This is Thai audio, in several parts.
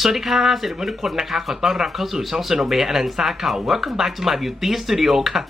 สวัสดีค่ะสวัสดีทุกคนนะคะ ขอต้อนรับเข้าสู่ช่อง s n o w b a y อนันซ่าข่า Welcome back to my beauty studio ค่ะ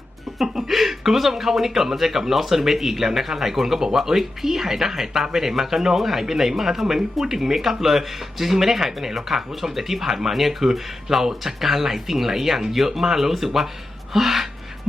คุณผู้ชมครับวันนี้กลับมาเจอกับน้อง s n o w b a y อีกแล้วนะคะ หลายคนก็บอกว่า เอ้ย พี่หายหน้าหายตาไปไหนมาก็น้องหายไปไหนมาทำไมไม่พูดถึงเมคอัพเลย จริงๆ ไม่ได้หายไปไหนหรอกค่ะ คุณผู้ชมแต่ที่ผ่านมาเนี่ยคือ เราจัดการหลายสิ่งหลายอย่างเยอะมากแล้วรู้สึกว่า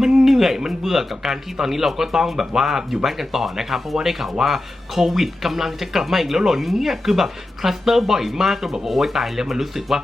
มันเหนื่อยมันเบื่อกับการที่ตอนนี้เราก็ต้องแบบว่าอยู่บ้านกันต่อนะครับเพราะว่าได้ข่าวว่าโควิดกำลังจะกลับมาอีกแล้วหรอเนี่ยคือแบบคลัสเตอร์บ่อยมากจนแบบโอ๊ยตายแล้วมันรู้สึกว่า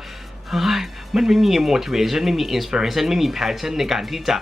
มันไม่มี motivation ไม่มี inspiration ไม่มี passion ในการที่จะ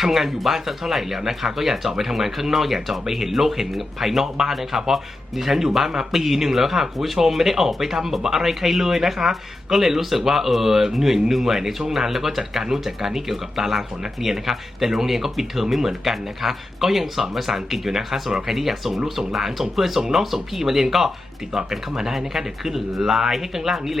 ทำงานอยู่บ้านสักเท่าไหร่แล้วนะคะ ก็อยากจะอไปทำงานข้างนอกอยากจะอไปเห็นโลกเห็นภายนอกบ้านนะคะ เพราะดิฉันอยู่บ้านมาปีหนึ่งแล้วค่ะคุณผู้ชมไม่ได้ออกไปทำแบบว่าอะไรใครเลยนะคะ ก็เลยรู้สึกว่าเออเหนื่อยเหนื่อยในช่วงนั้น แล้วก็จัดการนู่นจัดการนี่เกี่ยวกับตารางของนักเรียนนะคะ แต่โรงเรียนก็ปิดเทอมไม่เหมือนกันนะคะ ก็ยังสอนภาษาอังกฤษอยู่นะคะสำหรับใครที่อยากส่งลูกส่งหลานส่งเพื่อนส่งน้องส่งพี่มาเรียนก็ ติดต่อกันเข้ามาได้นะคะเดี๋ยวขึ้นไลน์ให้ข้างล่างนี้เ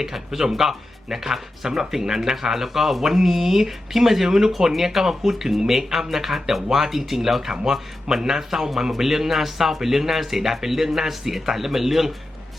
ลยค่ะคุณผู้ชมก็นะคะสำหรับสิ่งนั้นนะคะ แล้วก็วันนี้ที่มาเจอทุกคนเนี่ยก็มาพูดถึงเมคอัพนะคะ แต่ว่าจริง ๆ แล้วถามว่ามันน่าเศร้าไหมมันเป็นเรื่องน่าเศร้าเป็นเรื่องน่าเสียดายเป็นเรื่องน่าเสียใจและเป็นเรื่อง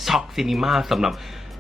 ช็อกซีนีมาสำหรับ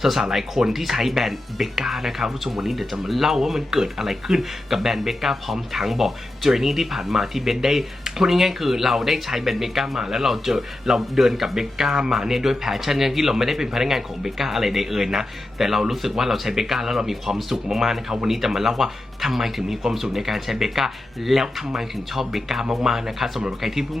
สาวๆหลายคนที่ใช้แบรนด์เบกานะครับผู้ชมวันนี้เดี๋ยวจะมาเล่าว่ามันเกิดอะไรขึ้นกับแบรนด์เบกาพร้อมทั้งบอก journey ที่ผ่านมาที่เบนได้ พูดง่ายๆคือเราได้ใช้แบรนด์เบกามา แล้วเราเจอเราเดินกับเบกามาเนี่ยด้วยแพชชั่นที่เราไม่ได้เป็นพนักงานของเบกาอะไรใดเอ่ยนะ แต่เรารู้สึกว่าเราใช้เบกาแล้วเรามีความสุขมากๆนะครับวันนี้จะมาเล่าว่าทำไมถึงมีความสุขในการใช้เบกาแล้วทำไมถึงชอบเบกามากๆนะคะสำหรับใครที่เพิ่ง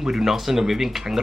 มาดูน้องสนุกเป็นครั้ง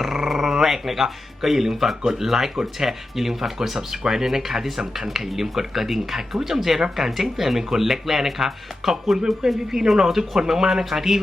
แรกนะครับก็อย่าลืมฝากกดไลค์กดแชร์อย่าลืมฝากกด subscribe ด้วยนะคะที่สำคัญใครอย่าลืมกดกระดิ่งค่ะคุณผู้ชมจะได้รับการแจ้งเตือนเป็นคนแรกๆนะคะขอบคุณเพื่อนๆพี่ๆน้องๆทุกคนมากๆนะคะที่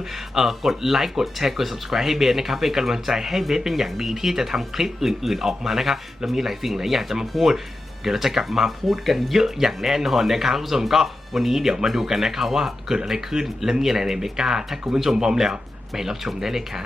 กดไลค์กดแชร์กดด subscribe ให้เบสนะครับเป็นกำลังใจให้เบสเป็นอย่างดีที่จะทำคลิปอื่น ๆ ออกมานะคะแล้วมีหลายสิ่งหลายอย่างจะมาพูดเดี๋ยวเราจะกลับมาพูดกันเยอะอย่างแน่นอนนะคะคุณผู้ชมก็วันนี้เดี๋ยวมาดูกันนะคะว่าเกิดอะไรขึ้นและมีอะไรในเบก้า ถ้าคุณผู้ชมพร้อมแล้วไปรับชมได้เลยค่ะ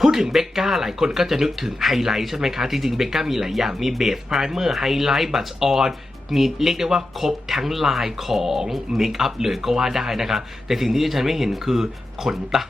พูดถึงเบกก้าหลายคนก็จะนึกถึงไฮไลท์ใช่ไหมคะ จริงๆเบกก้ามีหลายอย่างมีเบสไพรเมอร์ไฮไลท์บัตออน มีเรียกได้ว่าครบทั้งลายของเมคอัพเลยก็ว่าได้นะคะ แต่สิ่งที่ฉันไม่เห็นคือขนตา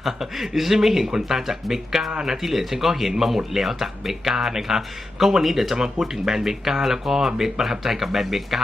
ฉันไม่เห็นขนตาจากเบกก้านะที่เหลือฉันก็เห็นมาหมดแล้วจากเบกก้านะคะ ก็วันนี้เดี๋ยวจะมาพูดถึงแบรนด์เบกก้าแล้วก็เบสประทับใจกับแบรนด์เบกก้า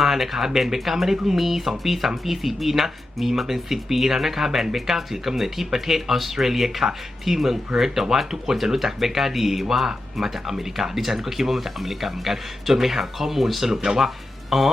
มากๆนะคะแบรนด์เบกก้าไม่ได้เพิ่งมี 2 ปี 3 ปี 4 ปีนะ มีมาเป็น 10 ปีแล้วนะคะแบรนด์เบกก้าถือกำเนิดที่ประเทศออสเตรเลียค่ะ ที่เมืองเพิร์ธแต่ว่าทุกคนจะรู้จักเบกก้าดีว่ามาจากอเมริกา ดิฉันก็คิดว่ามาจากอเมริกาเหมือนกัน จนไปหาข้อมูลสรุปแล้วว่าอ๋อ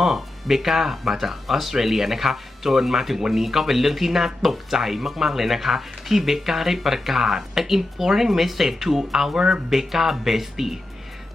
เบก้ามาจากออสเตรเลียนะคะ จนมาถึงวันนี้ก็เป็นเรื่องที่น่าตกใจมากๆเลยนะคะ ที่เบก้าได้ประกาศ an important message to our Becca bestie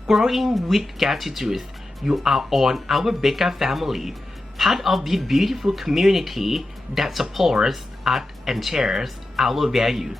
growing with gratitude you are on our Becca family part of the beautiful community that supports us and shares our value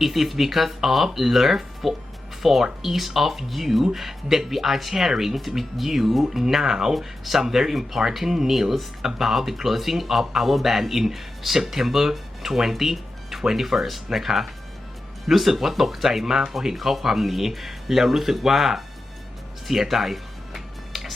it is because of love for for each of you that we are sharing with you now some very important news about the closing of our band in September 2021 นะคะ รู้สึกว่าตกใจมากพอเห็นข้อความนี้ แล้วรู้สึกว่าเสียใจ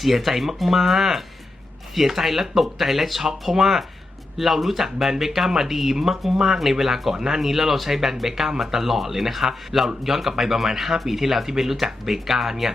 เสียใจมากๆ เสียใจและตกใจและช็อก เพราะว่าเรารู้จักแบรนด์เบก้ามาดีมาก ๆ ในเวลาก่อนหน้านี้แล้วเราใช้แบรนด์เบก้ามาตลอดเลยนะคะ เราย้อนกลับไปประมาณ 5 ปีที่แล้วที่เบนรู้จักเบก้าเนี่ย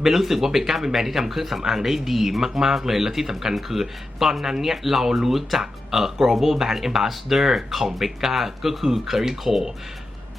เบนรู้สึกว่าเบก้าเป็นแบรนด์ที่ทำเครื่องสำอางได้ดีมาก ๆ เลย แล้วที่สำคัญคือ ตอนนั้นเนี่ยเรารู้จักเอ่อ global brand ambassador ของเบก้าก็คือ Curry Co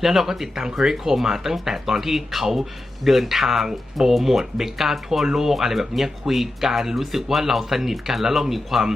แล้วเราก็ติดตาม Curry Co มาตั้งแต่ตอนที่เขาเดินทางโปรโมทเบก้าทั่วโลกอะไรแบบเนี้ยคุยกันรู้สึกว่าเราสนิทกันแล้วเรามีความ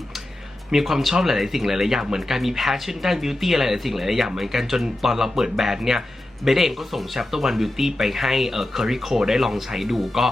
มีความชอบหลาย ๆ สิ่งหลาย ๆ อย่างเหมือนกันมี passion ด้าน beauty อะไรหลายสิ่งหลาย ๆ อย่างเหมือนกันจนตอนเราเปิดแบรนด์เนี่ยเบสเองก็ส่ง chapter one beauty ไปให้เอ่อ Curry Co ได้ลองใช้ดูก็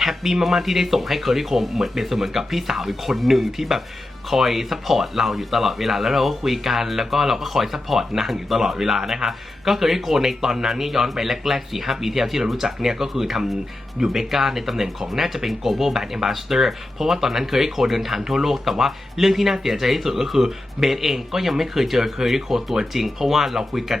แฮปปี้มาก ๆ ที่ได้ส่งให้ Curry Co เหมือนเป็นเสมือนกับพี่สาวอีกคนหนึ่งที่แบบ คอยซัพพอร์ตเราอยู่ตลอดเวลา แล้วเราก็คุยกันแล้วก็เราก็คอยซัพพอร์ตนางอยู่ตลอดเวลานะคะ ก็ Curry Co ในตอนนั้นนี่ย้อนไปแรกๆ4 5ปีที่แล้วที่เรารู้จักเนี่ยก็คือทำอยู่เบก้าในตำแหน่งของน่าจะเป็น global brand ambassador เพราะว่าตอนนั้น Curry Co เดินทางทั่วโลก แต่ว่าเรื่องที่น่าเสียใจที่สุดก็คือเบสเองก็ยังไม่เคยเจอ Curry Co ตัวจริง เพราะว่าเราคุยกัน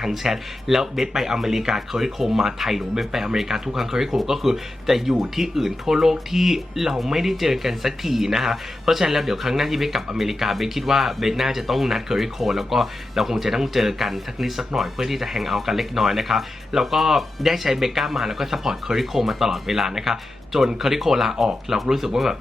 ทางแชทแล้วเบสไปอเมริกา Curry Co มาไทยหรือเบสไปอเมริกาทุกครั้ง Curry Co ก็คือจะอยู่ที่อื่นทั่วโลกที่เราไม่ได้เจอกันสักทีนะคะเพราะฉะนั้นแล้วเดี๋ยวครั้งหน้าที่เบสกลับอเมริกาเบสคิดว่าเบสน่าจะต้องนัด Curry Co แล้วก็เราคงจะต้องเจอกันสักนิดสักหน่อยเพื่อที่จะแฮงเอาท์กันเล็กน้อยนะคะแล้วก็ได้ใช้เบก้ามาแล้วก็ซัพพอร์ต Curry Co มาตลอดเวลานะคะจน Curry Co ลาออกเราก็รู้สึกว่าแบบ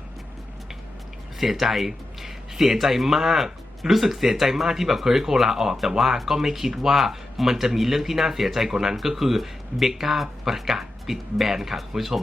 เสียใจเสียใจมากรู้สึกเสียใจมากที่แบบเคอริโคลาออก แต่ว่าก็ไม่คิดว่ามันจะมีเรื่องที่น่าเสียใจกว่านั้นก็คือเบกก้าประกาศปิดแบรนด์ค่ะคุณผู้ชม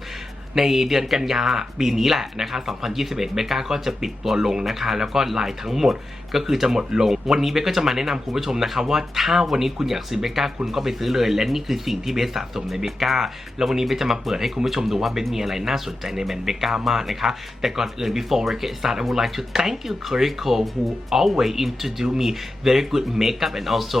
ในเดือนกันยาปีนี้แหละนะคะ2021 เบกก้าก็จะปิดตัวลงนะคะ แล้วก็ลน์ทั้งหมดก็คือจะหมดลง วันนี้เบกก็จะมาแนะนำคุณผู้ชมนะคะว่าถ้าวันนี้คุณอยากซื้อเบกก้าคุณก็ไปซื้อเลย และนี่คือสิ่งที่เบสสะสมในเบกก้าแล้ววันนี้เบสจะมาเปิดให้คุณผู้ชมดูว่าเบสมีอะไรน่าสนใจในแบรนด์เบกก้ามากนะคะ แต่ก่อนอื่น before we get started I would like to thank you Curico who always introduce me very good makeup and also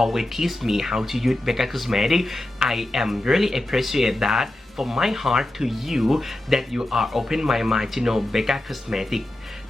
always teach me how to use Becca Cosmetic I am really appreciate that from my heart to you that you are open my mind to know Becca Cosmetic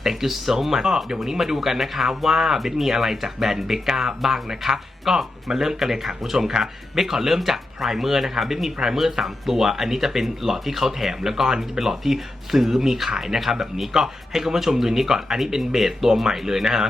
thank you so much ก็เดี๋ยววันนี้มาดูกันนะคะว่าเบสมีอะไรจากแบรนด์เบก้าบ้างนะคะ ก็มาเริ่มกันเลยค่ะคุณผู้ชมคะเบสขอเริ่มจากไพรเมอร์นะคะเบสมีไพรเมอร์3 ตัว อันนี้จะเป็นหลอดที่เขาแถม แล้วก็อันนี้จะเป็นหลอดที่ซื้อมีขายนะคะแบบนี้ก็ให้คุณผู้ชมดูนี้ก่อน อันนี้เป็นเบสตัวใหม่เลยนะคะ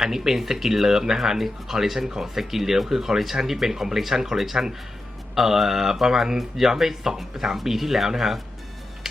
อันนี้เป็นสกินเลิฟนะคะในคอคอลเลคชันของสกินเลิฟคือคอลเลคชันที่เป็นคอมเพลชันคอลเลคชัน เอ่อประมาณย้อนไป2 3ปีที่แล้วนะคะ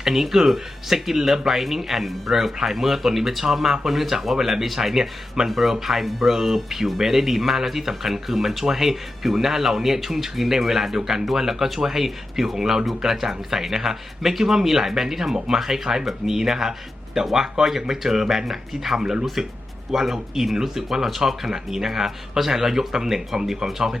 อันนี้คือ Skin Love Brightening and Blur Primer ตัวนี้เบสชอบมากเพราะเนื่องจากว่าเวลาเบสใช้เนี่ย มันเบลอพายเบลอผิวเบสได้ดีมากแล้วที่สำคัญคือมันช่วยให้ผิวหน้าเราเนี่ยชุ่มชื้นในเวลาเดียวกันด้วย แล้วก็ช่วยให้ผิวของเราดูกระจ่างใสนะคะเบสคิดว่ามีหลายแบรนด์ที่ทำออกมาคล้าย ๆ แบบนี้นะคะ แต่ว่าก็ยังไม่เจอแบรนด์ไหนที่ทำแล้วรู้สึกว่าเราอินรู้สึกว่าเราชอบขนาดนี้นะคะ เพราะฉะนั้นเรายกตำแหน่งความดีความชอบให้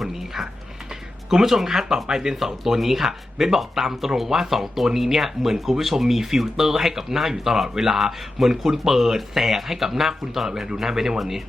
คนนี้ค่ะ คุณผู้ชมคะต่อไปเป็น 2 ตัวนี้ค่ะเบสบอกตามตรงว่า 2 ตัวนี้เนี่ยเหมือนคุณผู้ชมมีฟิลเตอร์ให้กับหน้าอยู่ตลอดเวลา เหมือนคุณเปิดแสงให้กับหน้าคุณตลอดเวลาดูหน้าเบสในวันนี้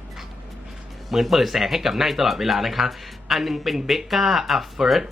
เหมือนเปิดแสงให้กับหน้าตลอดเวลานะคะ อันหนึงเป็น Becca a First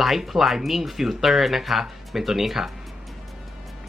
Light Priming Filter นะคะ เป็นตัวนี้ค่ะ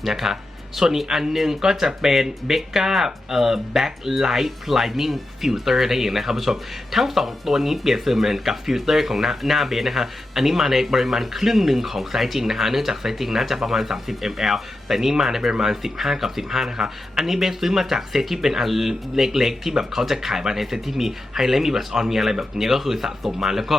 นะคะ ส่วนอีกอันหนึงก็จะเป็น Becca เอ่อ Backlight Priming Filter ได้เองนะครับผู้ชม ทั้ง 2 ตัวนี้เปรียบเสมือนกับฟิลเตอร์ของหน้าหน้าเบสนะคะ อันนี้มาในปริมาณครึ่งหนึ่งของไซส์จริงนะคะ เนื่องจากไซส์จริงน่าจะประมาณ 30 ml แต่นี่มาในปริมาณ 15 กับ 15 นะคะ อันนี้เบสซื้อมาจากเซตที่เป็นอันเล็กๆ ที่แบบเขาจะขายมาในเซตที่มีไฮไลท์มีบัสออนมีอะไรแบบนี้ก็คือสะสมมาแล้วก็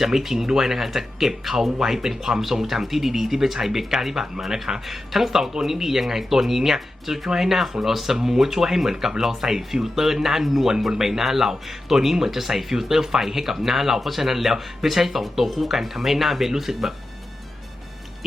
จะไม่ทิ้งด้วยนะคะ จะเก็บเขาไว้เป็นความทรงจำที่ดีๆ ที่ไปใช้เบกก้าที่ผ่านมานะคะ ทั้ง 2 ตัวนี้ดียังไงตัวนี้เนี่ยจะช่วยให้หน้าของเราสมูทช่วยให้เหมือนกับเราใส่ฟิลเตอร์หน้านวลบนใบหน้าเรา ตัวนี้เหมือนจะใส่ฟิลเตอร์ไฟให้กับหน้าเรา เพราะฉะนั้นแล้วไม่ใช่ 2 ตัวคู่กันทำให้หน้าเบสรู้สึกแบบ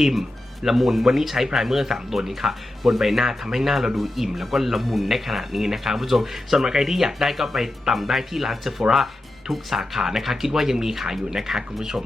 อิ่มละมุนวันนี้ใช้ไพรเมอร์ 3 ตัวนี้ค่ะ บนใบหน้าทำให้หน้าเราดูอิ่ม แล้วก็ละมุนได้ขนาดนี้นะคะคุณผู้ชมสำหรับใครที่อยากได้ก็ไปตำได้ที่ร้าน Sephora ทุกสาขานะคะ คิดว่ายังมีขายอยู่นะคะคุณผู้ชม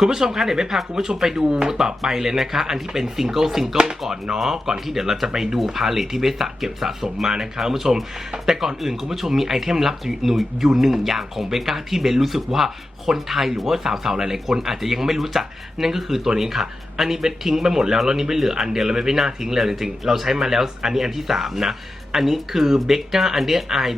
คุณผู้ชมคะเดี๋ยวไปพาคุณผู้ชมไปดูต่อไปเลยนะคะ อันที่เป็นซิงเกิลซิงเกิลก่อนเนาะก่อนที่เดี๋ยวเราจะไปดูพาเลทที่เบสสะเก็บสะสมมานะคะคุณผู้ชม แต่ก่อนอื่นคุณผู้ชมมีไอเทมลับหนูอยู่หนึ่งอย่างของเบก้าที่เบนรู้สึกว่าคนไทยหรือว่าสาวๆหลายๆคนอาจจะยังไม่รู้จักนั่นก็คือตัวนี้ค่ะ อันนี้เบสทิ้งไปหมดแล้วแล้วนี่เบสเหลืออันเดียวแล้วเบสไม่น่าทิ้งเลยจริงๆ เราใช้มาแล้วอันนี้อันที่สามนะ อันนี้คือ Becca Under Eye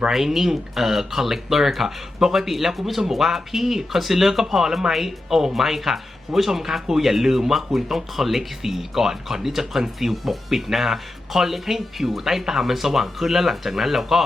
Brightening เอ่อ Collector ค่ะ ปกติแล้วคุณผู้ชมบอกว่าพี่คอนซีลเลอร์ก็พอแล้วไหมโอ้ไม่ค่ะคุณผู้ชมคะครูอย่าลืมว่าคุณต้องคอลเลกสีก่อนก่อนที่จะคอนซีลปกปิดหน้าคอลเลกให้ผิวใต้ตามันสว่างขึ้นแล้วหลังจากนั้นเราก็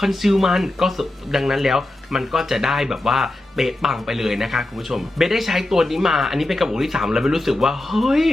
คอนซีลมันก็สดังนั้นแล้ว มันก็จะได้แบบว่าเบะปังไปเลยนะคะคุณผู้ชมเบสได้ใช้ตัวนี้มา อันนี้เป็นกระบอกที่สามแล้วเบสรู้สึกว่าเฮ้ย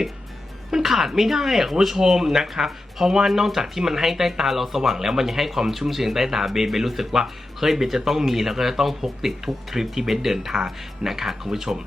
มันขาดไม่ได้อะคุณผู้ชมนะคะ เพราะว่านอกจากที่มันให้ใต้ตาเราสว่างแล้วมันยังให้ความชุ่มชื้นใต้ตาเบสเบสรู้สึกว่าเฮ้ยเบสจะต้องมีแล้วก็จะต้องพกติดทุกทริปที่เบสเดินทางนะคะคุณผู้ชม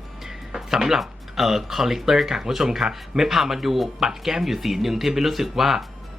สำหรับเอ่อคอลเลกเตอร์ค่ะคุณผู้ชมคะไม่พามาดูปัดแก้มอยู่สีหนึ่งที่เบสรู้สึกว่า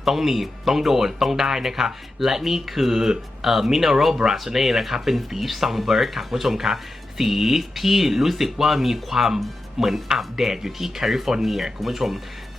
ต้องมีต้องโดนต้องได้นะคะ และนี่คือเอ่อ mineral brush เน่นะคะเป็นสี songbird ค่ะคุณผู้ชมคะสีที่รู้สึกว่ามีความเหมือนอาบแดดอยู่ที่แคลิฟอร์เนียคุณผู้ชม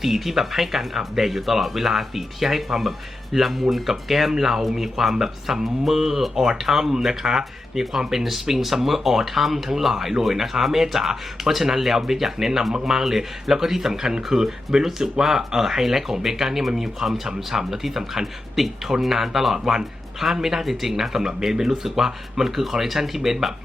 สีที่แบบให้การอาบแดดอยู่ตลอดเวลาสีที่ให้ความแบบละมุนกับแก้มเรา มีความแบบซัมเมอร์ออทัมนะคะ มีความเป็นสปริงซัมเมอร์ออทัมทั้งหลายเลยนะคะแม่จ๋า เพราะฉะนั้นแล้วเบสอยากแนะนำมาก ๆ เลย แล้วก็ที่สำคัญคือเบสรู้สึกว่าไฮไลท์ของเบก้าเนี่ยมันมีความฉ่ำๆ แล้วที่สำคัญติดทนนานตลอดวันพลาดไม่ได้จริงๆนะสำหรับเบสเบสรู้สึกว่ามันคือคอลเลคชันที่เบสแบบ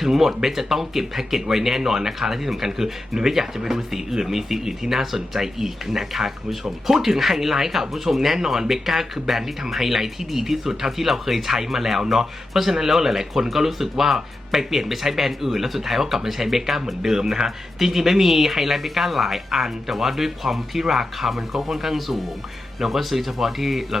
ถึงหมดเบสจะต้องเก็บแพ็กเกจไว้แน่นอนนะคะ และที่สำคัญคือหนูเบสอยากจะไปดูสีอื่น มีสีอื่นที่น่าสนใจอีกนะคะคุณผู้ชม พูดถึงไฮไลท์ค่ะคุณผู้ชมแน่นอนเบกก้าคือแบรนด์ที่ทำไฮไลท์ที่ดีที่สุดเท่าที่เราเคยใช้มาแล้วเนาะเพราะฉะนั้นแล้วหลาย ๆ คนก็รู้สึกว่าไปเปลี่ยนไปใช้แบรนด์อื่น แล้วสุดท้ายก็กลับมาใช้เบกก้าเหมือนเดิมนะคะ จริง ๆ ไม่มีไฮไลท์เบกก้าหลายอัน แต่ว่าด้วยความที่ราคามันก็ค่อนข้างสูง เราก็ซื้อเฉพาะที่เรา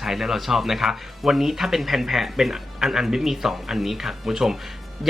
ใช้และเราชอบนะคะ วันนี้ถ้าเป็นแผ่นแผ่นเป็นอันอันเบสมี 2 อันนี้ค่ะคุณผู้ชม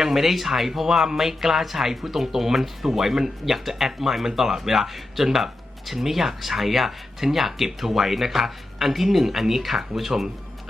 ยังไม่ได้ใช้เพราะว่าไม่กล้าใช้พูดตรงๆ มันสวยมันอยากจะแอดมายมันตลอดเวลา จนแบบฉันไม่อยากใช้อะ ฉันอยากเก็บเธอไว้นะคะ อันที่หนึ่งอันนี้ค่ะคุณผู้ชม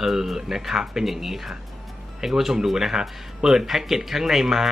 เออนะคะเป็นอย่างนี้ค่ะ ให้คุณผู้ชมดูนะคะ เปิดแพ็กเกจข้างในมา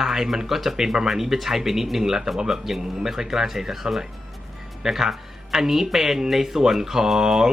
ลายมันก็จะเป็นประมาณนี้ไปใช้ไปนิดนึงแล้ว แต่ว่าแบบยังไม่ค่อยกล้าใช้สักเท่าไหร่นะคะ อันนี้เป็นในส่วนของ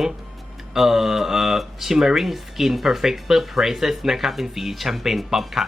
เอ่อเอ่อ shimmering skin perfector presses นะคะเป็นสีแชมเปญป๊อปค่ะ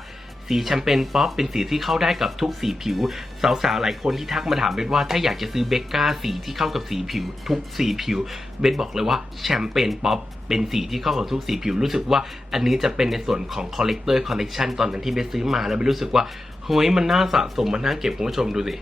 สีแชมเปญป๊อปเป็นสีที่เข้าได้กับทุกสีผิว สาวๆหลายคนที่ทักมาถามเบสว่าถ้าอยากจะซื้อเบกก้าสีที่เข้ากับสีผิว ทุกสีผิวเบสบอกเลยว่าแชมเปญป๊อปเป็นสีที่เข้ากับทุกสีผิวรู้สึกว่า อันนี้จะเป็นในส่วนของ collector collection ตอนนั้นที่เบสซื้อมาแล้วเบสรู้สึกว่าเฮ้ยมันน่าสะสมมันน่าเก็บคุณผู้ชมดูสิ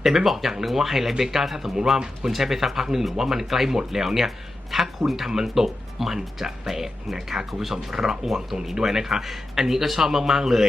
แต่ไม่บอกอย่างหนึ่งว่าไฮไลท์เบก้าถ้าสมมุติว่าคุณใช้ไปสักพักหนึ่งหรือว่ามันใกล้หมดแล้วเนี่ย ถ้าคุณทำมันตกมันจะแตกนะคะคุณผู้ชมระวังตรงนี้ด้วยนะคะ อันนี้ก็ชอบมากๆเลย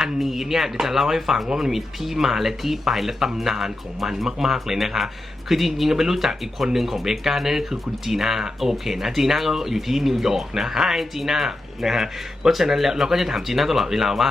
อันนี้เนี่ยเดี๋ยวจะเล่าให้ฟังว่ามันมีที่มาและที่ไปและตำนานของมันมาก ๆเลยนะคะ คือจริงๆก็ไปรู้จักอีกคนหนึ่งของเบก้านั่นก็คือคุณจีน่าโอเคนะจีน่าก็อยู่ที่นิวยอร์กนะไฮจีน่านะฮะเพราะฉะนั้นแล้วเราก็จะถามจีน่าตลอดเวลาว่า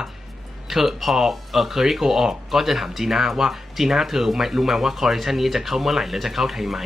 เธอพอเออเคอรี่โกออกก็จะถามจีน่าว่าจีน่าเธอไม่รู้ไหมว่าคอลเลคชันนี้จะเข้าเมื่อไหร่แล้วจะเข้าไทยไหม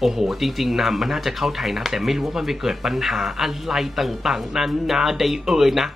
โอ้โห จริง ๆนะมันน่าจะเข้าไทยนะ แต่ไม่รู้ว่ามันไปเกิดปัญหาอะไรต่างๆ นั้นนะใดเอ่ยนะ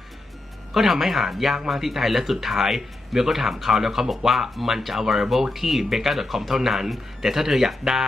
ก็ทำให้หายากมากที่ไทยและสุดท้ายเบลก็ถามเขาแล้วเขาบอกว่ามันจะ available ที่ b e c a c o m เท่านั้น แต่ถ้าเธออยากได้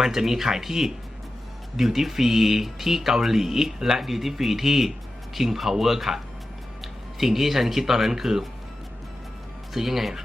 มันจะมีขายที่ duty free ที่เกาหลีและ duty free ที่ King Power ค่ะ สิ่งที่ฉันคิดตอนนั้นคือ ซื้อยังไงอะ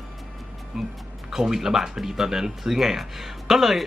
โควิดระบาดพอดีตอนนั้น ซื้อยังไงอะก็เลย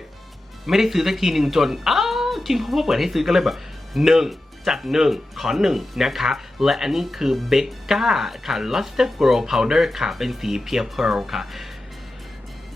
ไม่ได้ซื้อสักทีหนึ่งจนอ้าวทีมพ่อเปิดให้ซื้อก็เลยแบบหนึ่งจัดหนึ่งขอหนึ่งนะคะ และอันนี้คือเบกก้าค่ะ Luster Grow Powder ค่ะ เป็นสี Pure Pearl ค่ะ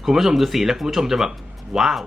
คุณผู้ชมดูสีแล้วคุณผู้ชมจะแบบ ว้าว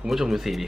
คุณผู้ชมดูสีดิ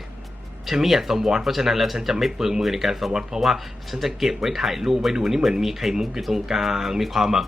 ฉันไม่อยากสวอตเพราะฉะนั้นแล้วฉันจะไม่เปลืองมือในการสวอตเพราะว่าฉันจะเก็บไว้ถ่ายรูปไว้ดูนี่เหมือนมีไข่มุกอยู่ตรงกลาง มีความแบบ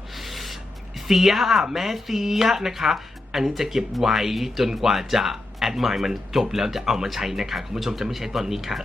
เสียะแม่เสียนะคะ อันนี้จะเก็บไว้จนกว่าจะ แอดมายมันจบแล้วจะเอามาใช้นะคะคุณผู้ชมจะไม่ใช้ตอนนี้ค่ะ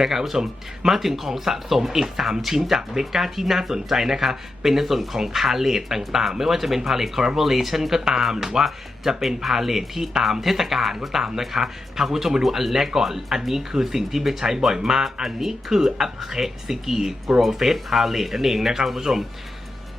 นะครับคุณผู้ชมมาถึงของสะสมอีก 3 ชิ้นจากเบก้าที่น่าสนใจนะคะ เป็นในส่วนของพาเลตต่างๆ ไม่ว่าจะเป็นพาเลต collaboration ก็ตาม หรือว่าจะเป็นพาเลตที่ตามเทศกาลก็ตามนะคะพาคุณผู้ชมมาดูอันแรกก่อน อันนี้คือสิ่งที่เบใช้บ่อยมาก อันนี้คือ a p k e s i k i Grow Face Palette นั่นเองนะครับคุณผู้ชม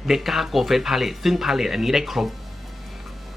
เบก้า Grow Face Palette ซึ่งพาเลตอันนี้ได้ครบ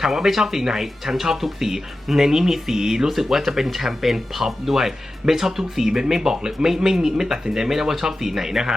ถามว่าไม่ชอบสีไหน ฉันชอบทุกสี ในนี้มีสีรู้สึกว่าจะเป็นแชมเปญพ็อปด้วยเบนชอบทุกสีเบนไม่บอกเลยไม่ไม่มีไม่ตัดสินใจไม่ได้ว่าชอบสีไหนนะคะ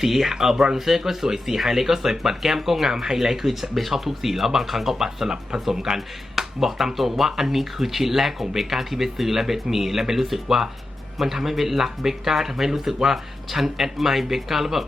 สีเอ่อบรอนเซอร์ก็สวยสีไฮไลท์ก็สวยปัดแก้มก็งามไฮไลท์คือเบนชอบทุกสีแล้วบางครั้งก็ปัดสลับผสมกัน บอกตามตรงว่าอันนี้คือชิ้นแรกของเบก้าที่เบนซื้อและเบนมีและเบนรู้สึกว่ามันทำให้เบนรักเบก้าทำให้รู้สึกว่าฉันแอดมายเบก้าแล้วแบบ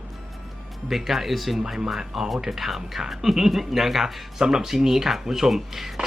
Becca is in my mind all the time ค่ะ นะคะสำหรับชิ้นนี้ค่ะ คุณผู้ชม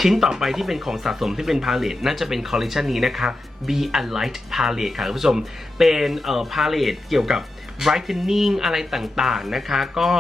ชิ้นต่อไปที่เป็นของสะสมที่เป็นพาเลตน่าจะเป็นคอลเลคชันนี้นะคะ Be a Light Palette ค่ะ คุณผู้ชม เป็นเอ่อพาเลตเกี่ยวกับ brightening อะไรต่างๆนะคะก็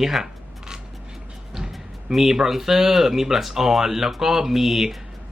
นี่ค่ะ มีบรอนเซอร์มีบลัชออนแล้วก็มี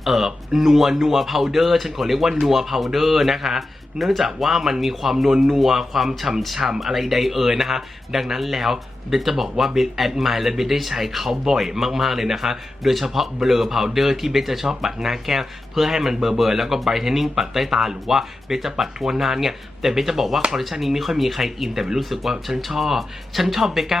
เอ่อนัวนัวพาวเดอร์ฉันขอเรียกว่านัวพาวเดอร์นะคะ เนื่องจากว่ามันมีความนัวนัวความฉ่ำฉ่ำอะไรใดเอ่ยนะคะ ดังนั้นแล้วเบสจะบอกว่าเบสแอดมายและเบสได้ใช้เขาบ่อยมากๆเลยนะคะ โดยเฉพาะเบลอพาวเดอร์ที่เบสจะชอบปัดหน้าแก้ม เพื่อให้มันเบลอๆแล้วก็ไบรท์เทนนิ่งปัดใต้ตาหรือว่าเบสจะปัดทั่วหน้าเนี่ย แต่เบสจะบอกว่าคอลเลคชันนี้ไม่ค่อยมีใครอิน แต่เบสรู้สึกว่าฉันชอบ ฉันชอบเบก้า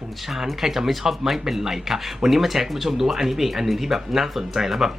ของฉันใครจะไม่ชอบไม่เป็นไรค่ะ วันนี้มาแชร์คุณผู้ชมดูว่าอันนี้เป็นอีกอันหนึ่งที่แบบน่าสนใจแล้วแบบ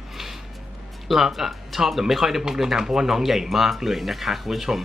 รักอะชอบแต่ไม่ค่อยได้พกเดินทางเพราะว่าน้องใหญ่มากเลยนะคะคุณผู้ชม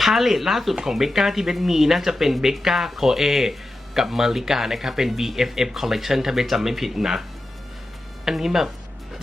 พาเลตล่าสุดของเบก a าที่เบสมีน่าจะเป็นเบก a าโคเอกับมาริกานะคะเป็น BFF Collection ถ้าเบสจำไม่ผิดนะ อันนี้แบบ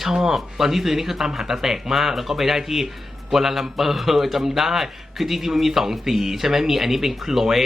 ชอบตอนที่ซื้อนี่คือตามหาตาแตกมาก แล้วก็ไปได้ที่กัวลาลัมเปอร์จำได้ คือจริงๆมันมี2สีใช่ไหมมีอันนี้เป็นโคลเอ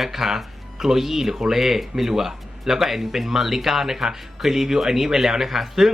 นะคะโคลยี่หรือโคเล่ไม่รู้อะแล้วก็อันนี้เป็นมาริกานะคะ เคยรีวิวอันนี้ไปแล้วนะคะ ซึ่ง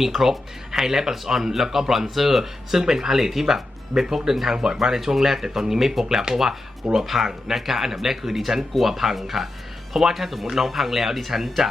มีครบไฮไลท์บลัชออนแล้วก็บรอนเซอร์ซึ่งเป็นพาเลตที่แบบเบสพกเดินทางบ่อยมากในช่วงแรกแต่ตอนนี้ไม่พกแล้วเพราะว่ากลัวพังนะคะ อันดับแรกคือดิฉันกลัวพังค่ะ เพราะว่าถ้าสมมติน้องพังแล้วดิฉันจะ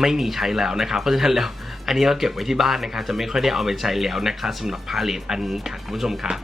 ไม่มีใช้แล้วนะคะ เพราะฉะนั้นแล้วอันนี้เราเก็บไว้ที่บ้านนะคะ จะไม่ค่อยได้เอาไปใช้แล้วนะคะสำหรับพาเลตอันนี้ค่ะคุณผู้ชมคะ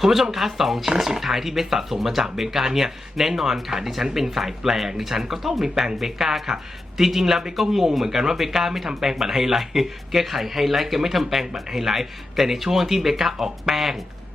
คุณผู้ชมคะสองชิ้นสุดท้ายที่เบสสะสมมาจากเบก้าเนี่ยแน่นอนค่ะดิฉันเป็นสายแปลงดิฉันก็ต้องมีแปรงเบก้าค่ะ จริงๆแล้วเบกก็งงเหมือนกันว่าเบก้าไม่ทำแปรงปัดไฮไลท์แกไขไฮไลท์แกไม่ทำแปรงปัดไฮไลท์แต่ในช่วงที่เบก้าออกแป้ง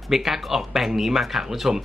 เบก้าก็ออกแปรงนี้มาค่ะคุณผู้ชม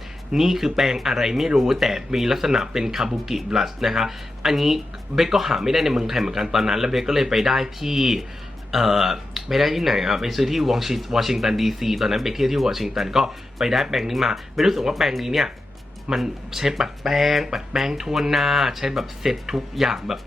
นี่คือแปรงอะไรไม่รู้แต่มีลักษณะเป็นคาบุกิบลัชนะคะ อันนี้เบกก็หาไม่ได้ในเมืองไทยเหมือนกันตอนนั้น แล้วเบกก็เลยไปได้ที่ ไปได้ที่ไหนอะไปซื้อที่วอชิวอชิงตันดีซีตอนนั้นไปเที่ยวที่วอชิงตันก็ไปได้แปรงนี้มาเบกรู้สึกว่าแปรงนี้เนี่ยมันใช้ปัดแป้ง ปัดแป้งทั่วหน้า ใช้แบบเสร็จทุกอย่างแบบ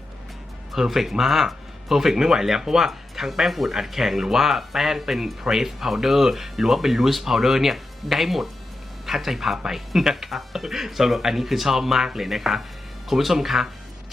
เพอร์เฟกมากเพอร์เฟกไม่ไหวแล้วเพราะว่าทั้งแป้งฝุ่นอัดแข็งหรือว่าแป้งเป็น press powder หรือว่าเป็น loose powder เนี่ยได้หมดถ้าใจพาไปนะคะสำหรับอันนี้คือชอบมากเลยนะคะคุณผู้ชมคะ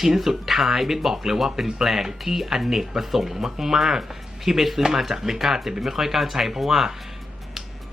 ชิ้นสุดท้ายเบสบอกเลยว่าเป็นแปลงที่อเนกประสงค์มาก ที่เบสซื้อมาจากเบก้าแต่เบสไม่ค่อยกล้าใช้ เพราะว่า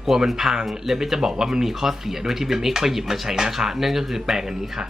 กลัวมันพัง และเบสจะบอกว่ามันมีข้อเสียด้วยที่เบสไม่ค่อยหยิบมาใช้นะคะ นั่นก็คือแปรงอันนี้ค่ะ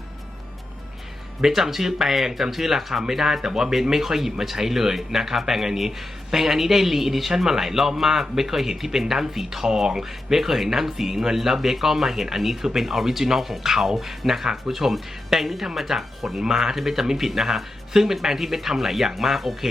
เบสจำชื่อแปรงจำชื่อราคาไม่ได้ แต่ว่าเบสไม่ค่อยหยิบมาใช้เลยนะคะ แปรงอันนี้ แปรงอันนี้ได้รีอิดิชันมาหลายรอบมากเบสเคยเห็นที่เป็นด้านสีทองเบสเคยเห็นด้านสีเงิน แล้วเบสก็มาเห็นอันนี้คือเป็นออริจินอลของเขานะคะคุณผู้ชม แปรงนี้ทำมาจากขนม้าถ้าเบสจำไม่ผิดนะคะ ซึ่งเป็นแปรงที่เบสทำหลายอย่างมากโอเค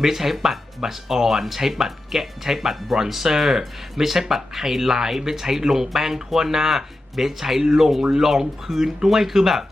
เบสใช้ปัดบัชออนใช้ปัดแกะใช้ปัดบรอนเซอร์เบสใช้ปัดไฮไลท์เบสใช้ลงแป้งทั่วหน้าเบสใช้ลงรองพื้นด้วยคือแบบ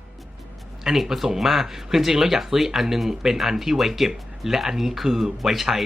อเนกประสงค์มากคือจริงๆแล้วอยากซื้ออันนึงเป็นอันที่ไว้เก็บ และอันนี้คือไว้ใช้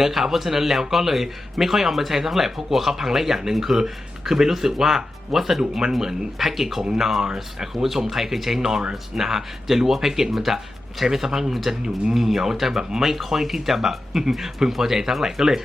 นะครับเพราะฉะนั้นแล้วก็เลยไม่ค่อยเอามาใช้เท่าไหร่เพราะกลัวเขาพังและอย่างหนึ่งคือ คือไปรู้สึกว่าวัสดุมันเหมือนแพ็กเกจของ NARS คุณผู้ชมใครเคยใช้ NARS นะฮะจะรู้ว่าแพ็กเกจมันจะ ใช้ไปสักพักนึงจะเหนียวเหนียวจะแบบไม่ค่อยที่จะแบบ พึงพอใจเท่าไหร่ก็เลย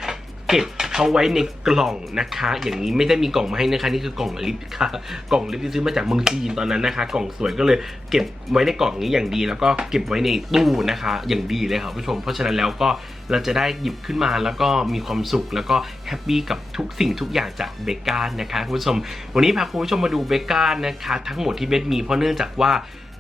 เก็บเขาไว้ในกล่องนะคะ อย่างนี้ไม่ได้มีกล่องมาให้นะคะ นี่คือกล่องลิปค่ะ กล่องลิปที่ซื้อมาจากเมืองจีนตอนนั้นนะคะ กล่องสวยก็เลยเก็บไว้ในกล่องนี้อย่างดี แล้วก็เก็บไว้ในตู้นะคะ อย่างดีเลยค่ะผู้ชม เพราะฉะนั้นแล้วก็เราจะได้หยิบขึ้นมาแล้วก็มีความสุขแล้วก็แฮปปี้กับทุกสิ่งทุกอย่างจากเบกานะคะคุณผู้ชม วันนี้พาคุณผู้ชมมาดูเบกานะคะ ทั้งหมดที่เบสมีเพราะเนื่องจากว่า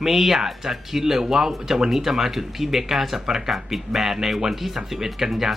ไม่อยากจะคิดเลยว่าจะวันนี้จะมาถึงที่เบกาจะประกาศปิดแบรนด์ในวันที่ 31 กันยา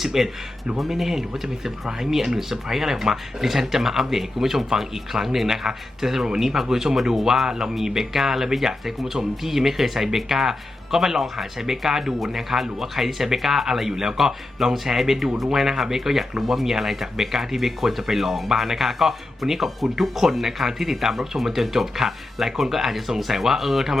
2021 หรือว่าไม่แน่หรือว่าจะเป็นเซอร์ไพรส์มีอันอื่นเซอร์ไพรส์อะไรออกมาดิฉันจะมาอัปเดตคุณผู้ชมฟังอีกครั้งหนึ่งนะคะจะสำหรับวันนี้พาคุณผู้ชมมาดูว่าเรามีเบกาและไม่อยากให้คุณผู้ชมที่ยังไม่เคยใช้เบกา ก็ไปลองหาใช้เบก้าดูนะคะ หรือว่าใครที่ใช้เบก้าอะไรอยู่แล้วก็ลองแชร์เบสดูด้วยนะคะเบสก็อยากรู้ว่ามีอะไรจากเบก้าที่เบสควรจะไปลองบ้างนะคะ ก็วันนี้ขอบคุณทุกคนนะคะที่ติดตามรับชมมาจนจบค่ะ หลายคนก็อาจจะสงสัยว่าเออทำไ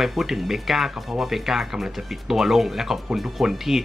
มพูดถึงเบก้าก็เพราะว่าเบก้ากำลังจะปิดตัวลง และขอบคุณทุกคนที่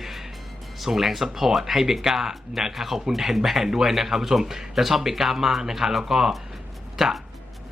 ส่งแรงสปอร์ตให้เบก้านะคะขอบคุณแทนแบรนด์ด้วยนะคะผู้ชมแล้วชอบเบก้ามากนะคะ แล้วก็จะ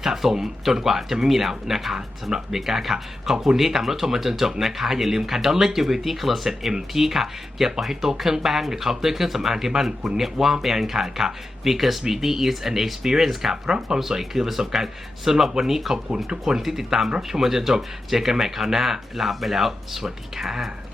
สะสมจนกว่าจะไม่มีแล้วนะคะสำหรับเบก้าค่ะ ขอบคุณที่ตามรับชมมาจนจบนะคะ อย่าลืมค่ะ Don't let your beauty closet empty ค่ะ อย่าปล่อยให้โต๊ะเครื่องแป้งหรือเคาน์เตอร์เครื่องสำอางที่บ้านคุณเนี่ยว่างไปอันขาดค่ะ because beauty is an experience ค่ะ เพราะความสวยคือประสบการณ์สำหรับวันนี้ขอบคุณทุกคนที่ติดตามรับชมมาจนจบ เจอกันใหม่คราวหน้าลาไปแล้ว สวัสดีค่ะ